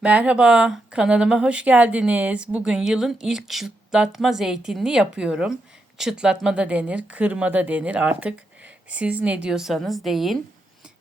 Merhaba, kanalıma hoş geldiniz. Bugün yılın ilk çıtlatma zeytinini yapıyorum. Çıtlatma da denir, kırma da denir artık. Siz ne diyorsanız deyin.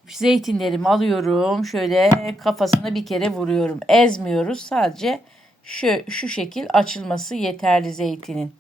Zeytinlerimi alıyorum. Şöyle kafasına bir kere vuruyorum. Ezmiyoruz. Sadece şu, şu şekil açılması yeterli zeytinin.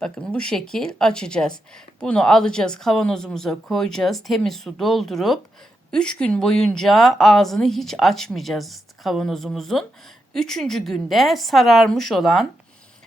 Bakın bu şekil açacağız. Bunu alacağız kavanozumuza koyacağız. Temiz su doldurup 3 gün boyunca ağzını hiç açmayacağız kavanozumuzun. Üçüncü günde sararmış olan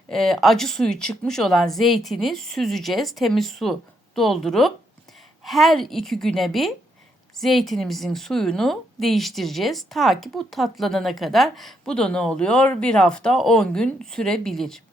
e, acı suyu çıkmış olan zeytini süzeceğiz. Temiz su doldurup her iki güne bir zeytinimizin suyunu değiştireceğiz. Ta ki bu tatlanana kadar. Bu da ne oluyor? Bir hafta 10 gün sürebilir.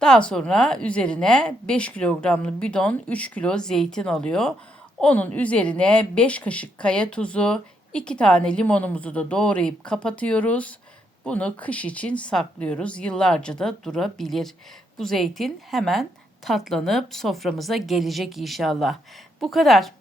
Daha sonra üzerine 5 kilogramlı bidon 3 kilo zeytin alıyor. Onun üzerine 5 kaşık kaya tuzu, 2 tane limonumuzu da doğrayıp kapatıyoruz. Bunu kış için saklıyoruz. Yıllarca da durabilir. Bu zeytin hemen tatlanıp soframıza gelecek inşallah. Bu kadar.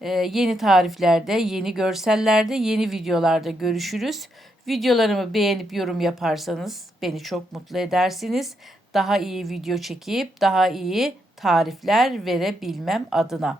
Ee, yeni tariflerde, yeni görsellerde, yeni videolarda görüşürüz. Videolarımı beğenip yorum yaparsanız beni çok mutlu edersiniz. Daha iyi video çekip daha iyi tarifler verebilmem adına.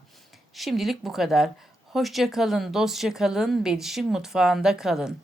Şimdilik bu kadar. Hoşça kalın, dostça kalın, Beliş'in mutfağında kalın.